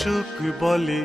সুখ বলে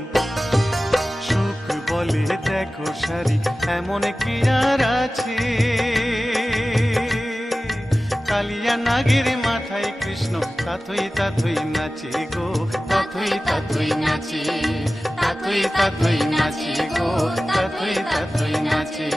সুখ বলে, দেখো সারি এমন কি আর আছে। কালিয়া নাগের মাথায় কৃষ্ণ তাথই তাথই নাচে গো তাথই তাথই নাচে তাথই তাথই নাচে গো তাথই তাথই নাচে।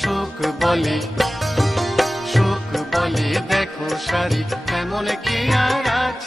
সুখ বলে সুখ বলে, দেখো সারি এমন কি আর আছে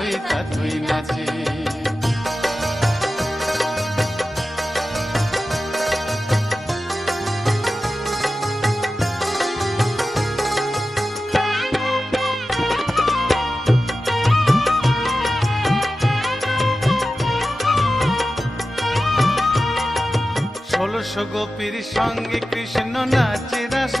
ষোলশো গোপীর সঙ্গে কৃষ্ণ নাচে রাসস্থলে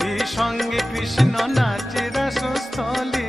ষোলশো সঙ্গে কৃষ্ণ নাচে রাসস্থলে।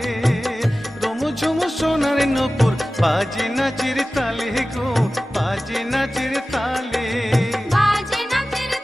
ঝুমু সোনার নপুর বাজে নাচের তালে গো বাজে নাচের তালে।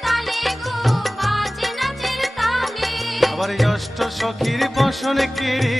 তালে তালে। আবার অষ্ট সখীর বসন কেড়ে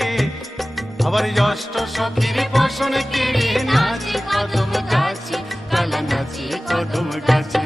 আবার অষ্ট সখীর বসন কেড়ে নাচে কদম গাছে কালা নাচে কদম গাছে।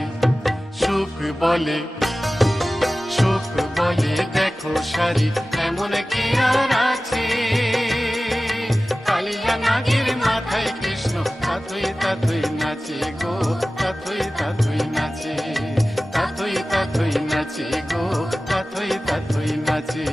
সুখ বলে সারি এমন কি আর আছে? কালিয়া নাগির মাথায় কৃষ্ণ, তাতুই তাতুই নাচে গো, তাতুই তাতুই নাচে, তাতুই তাতুই নাচে গো, তাতুই তাতুই নাচে।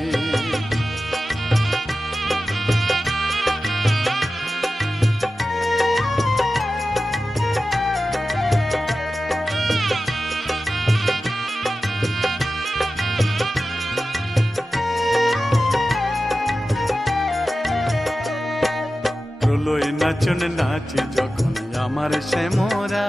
প্রলয় নাচন নাচে, যখন আমার শ্যামরা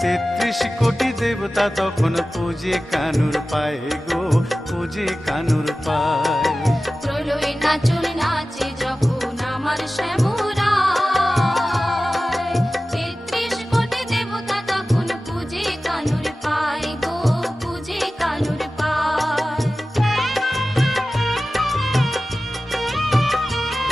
তেত্রিশ কোটি দেবতা তখন পুজে কানুর পায় গো, পুজে কানুর পায়।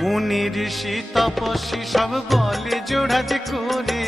মুনি ঋষি তপস্বী সব বলে জোড়াতে করে।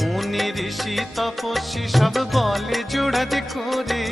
মুনি ঋষি তপস্বী সব বলে জোড়াতে করে।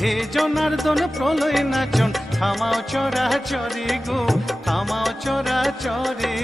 হে জনার্দন প্রলয় নাচন থামাও চরা চরে গো থামাও চরা চরে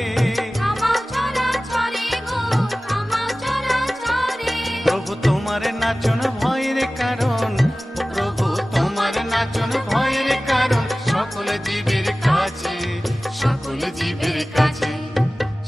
পথের কাছে।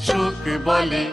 সুখ বলে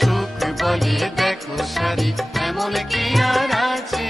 সুখ বলে দেখো সারি এমন কি আর আছে?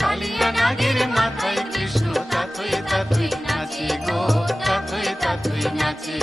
কালিয়া নাগের মাথায় কৃষ্ণ, তাতুই তাতুই নাচে গো, তাতুই তাতুই নাচে।